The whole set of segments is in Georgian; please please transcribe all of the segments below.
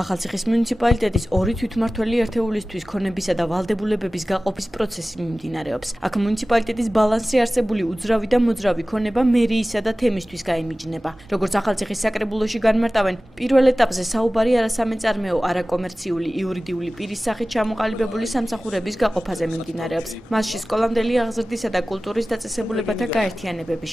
ახალციხის მუნიციპალიტეტის ორი თვითმართველი ერთეულისთვის ქონებისა და ვალდებულებების გაყოფის პროცესი მიმდინარეობს. აქ მუნიციპალიტეტის ბალანსი არსებული უძრავი და მოძრავი ქონება მერიისა და თემისთვის გაიმიჯნება. როგორც ახალციხის საკრებულოში განმარტავენ, პირველ ეტაპზე საუბარი არასამეწარმეო, არაკომერციული, იურიდიული პირის სახით ჩამოყალიბებული სამსახურების გაყოფაზე მიმდინარეობს. მასში სკოლამდელი აღზრდისა და კულტურის დაწესებულებათა გაერთიანებები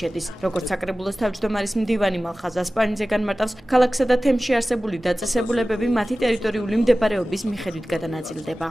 შედის. როგორც საკრებულოს თავმჯდომარის მდივანი მალხაზ ასპანიძე განმარტავს, ქალაქსა და თემში არსებული დაწესებულებები მათი ტერიტორიული მდებარეობის მიხედვით გადანაწილდება.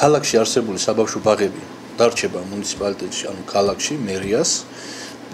ქალაქში არსებული საბავშვო ბაღები დარჩება მუნიციპალიტეტში, ანუ ქალაქში, მერიას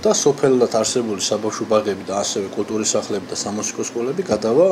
და სოფელად არსებული საბავშვო ბაღები და ასევე კულტურის სახლები და სამუსიკო სკოლები გადავა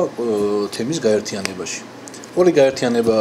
თემის გაერთიანებაში. ორი გაერთიანება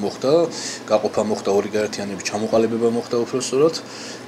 მოხდა, გაყოფა მოხდა ორი გაერთიანების ჩამოყალიბება მოხდა უბრალოდ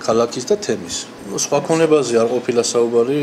ქალაქის და თემის. სხვა ქონებაზე არ ყოფილა საუბარი,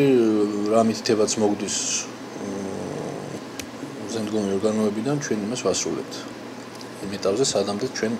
რა მითითებაც მოგდის ზემდგომი ორგანოებიდან ჩვენ იმას ვასრულებთ. იმ ეტაპზე სადამდე ჩვენ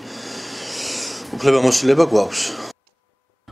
უფლებამოსილება გვაქვს.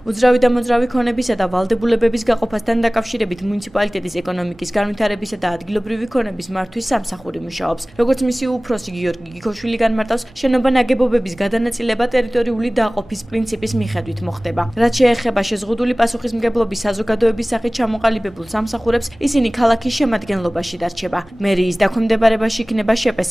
უძრავი და მოძრავი ქონებისა და ვალდებულებების გაყოფასთან დაკავშირებით მუნიციპალიტეტის ეკონომიკის განვითარებისა და ადგილობრივი ქონების მართვის სამსახური მუშაობს. როგორც მისი უფროსი გიორგი გიქოშვილი განმარტავს, შენობა ნაგებობების გადანაწილება ტერიტორიული დაყოფის პრინციპის მიხედვით მოხდება. რაც შეეხება შეზღუდული პასუხისმგებლობის საზოგადოების სახით ჩამოყალიბებულ სამსახურებს, ისინი ქალაქის შემადგენლობაში დარჩება. მერიის დაქვემდებარებაში იქნება შეპეს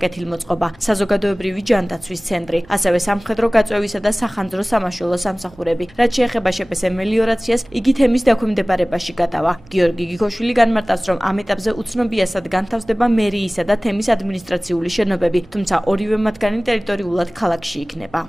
ეკეთილმოწყობა, საზოგადოებრივი ჯანდაცვის ცენტრი, ასევე სამხედრო გაწევისა და სახანძრო სამაშველო სამსახურები. რაც შეეხება აშეპეს ემელიორაციას იგი თემის დაქვემდებარებაში გადავა. გიორგი გიგოშვილი განმარტავს, რომ ამ ეტაპზე უცნობიასად განთავსდება მერიისა და თემის ადმინისტრაციული შენობები, თუმცა ორივე მათგანი ტერიტორიულად ქალაქში იქნება.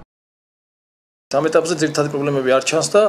ამ ეტაპზე ძირითადი პრობლემები არ ჩანს და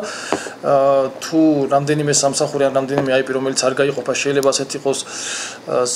თუ რამდენიმე სამსახური ან რამდენიმე IP რომელიც არ გაიყოფა შეიძლება ასეთ იყოს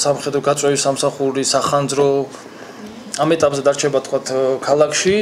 სამხედრო გაწვევის სამსახური, სახანძრო ამ ეტაპზე დარჩება თქვა ქალაქში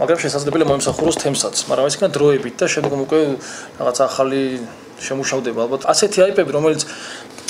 მაგრამ შესაძლებელია მოემსახუროს თემსაც, მაგრამ ეს იქნება დროებით და შემდგომ უკვე რაღაც ახალი შემუშავდება ალბათ. ასეთი აიპები, რომელიც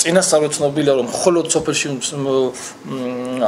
წინასწარ ცნობილია, რომ მხოლოდ სოფელში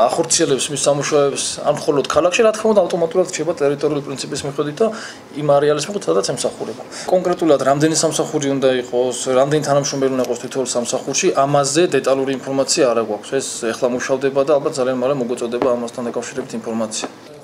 ახორციელებს მის სამუშაოებს, ან მხოლოდ ქალაქში, რა თქმა უნდა, ავტომატურად რჩება ტერიტორიული პრინციპის მიხედვით და იმ არეალის მიხედვით, სადაც ემსახურება. კონკრეტულად, რამდენი სამსახური უნდა იყოს, რამდენი თანამშრომელი უნდა იყოს თითოეულ სამსახურში, ამაზე დეტალური ინფორმაცია არ აქვს. ეს ეხლა მუშავდება და ალბათ ძალიან მალე მოგვეწოდება ამასთან დაკავშირებით ინფორმაცია.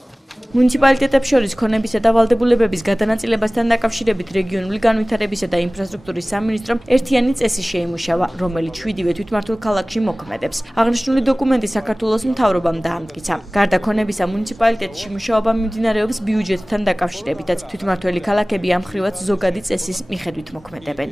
მუნიციპალიტეტებს შორის ქონებისა და ვალდებულებების გადანაწილებასთან დაკავშირებით რეგიონული განვითარებისა და ინფრასტრუქტურის სამინისტრომ ერთიანი წესი შეიმუშავა, რომელიც შვიდივე თვითმმართველ ქალაქში მოქმედებს. აღნიშნული დოკუმენტი საქართველოს მთავრობამ დაამტკიცა. გარდა ქონებისა, მუნიციპალიტეტში მუშაობა მიმდინარეობს ბიუჯეტთან დაკავშირებითაც. თვითმმართველი ქალაქები ამ ხრივაც ზოგადი წესის მიხედვით მოქმედებენ.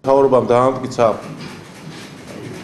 მთავრობამ დაამტკიცა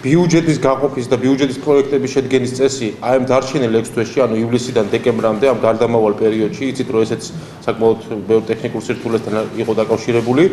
ბიუჯეტის გაყოფის და ბიუჯეტის პროექტების შედგენის წესი აი ამ დარჩენილ 6 თვეში, ანუ ივლისიდან დეკემბრამდე ამ გარდამავალ პერიოდში, იცით რომ ესეც საკმაოდ ბევრ ტექნიკურ სირთულესთან იყო დაკავშირებული.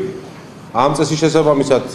ამ წესის შესაბამისად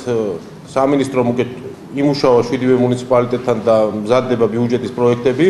სამინისტრომ უკვე იმუშავა 7 მუნიციპალიტეტთან და მზადდება ბიუჯეტის პროექტები.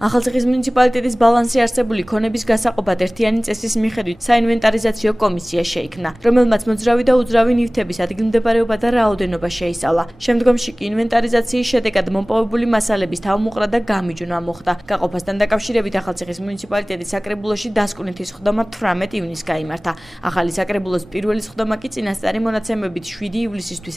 ახალციხის მუნიციპალიტეტის ბალანსი არსებული ქონების გასაყოფად ერთიანი წესის მიხედვით საინვენტარიზაციო კომისია შეიქმნა, რომელმაც მოძრავი და უძრავი ნივთების ადგილმდებარეობა და რაოდენობა შეისწავლა. შემდგომში კი ინვენტარიზაციის შედეგად მომპოვებული მასალების თავმოყრა და გამიჯვნა მოხდა. გაყოფასთან დაკავშირებით ახალციხის მუნიციპალიტეტის საკრებულოში დასკვნითი სხდომა 18 ივნისს გამართა. ახალი საკრებულოს პირველი სხდომა კი წინასწარი მონაცემებით 7 ივლისისთვის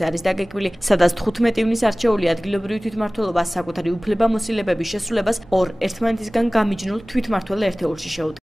არის დაგეკვილი, სადაც 15 ივნისს არჩეული ადგილობრივი თვითმმართველობა საკუთარი უფლება-მოსილებების შესრულებას ორ ერთმანეთისგან გამიჯნულ თვითმართველ ერთეულში შეუდგა.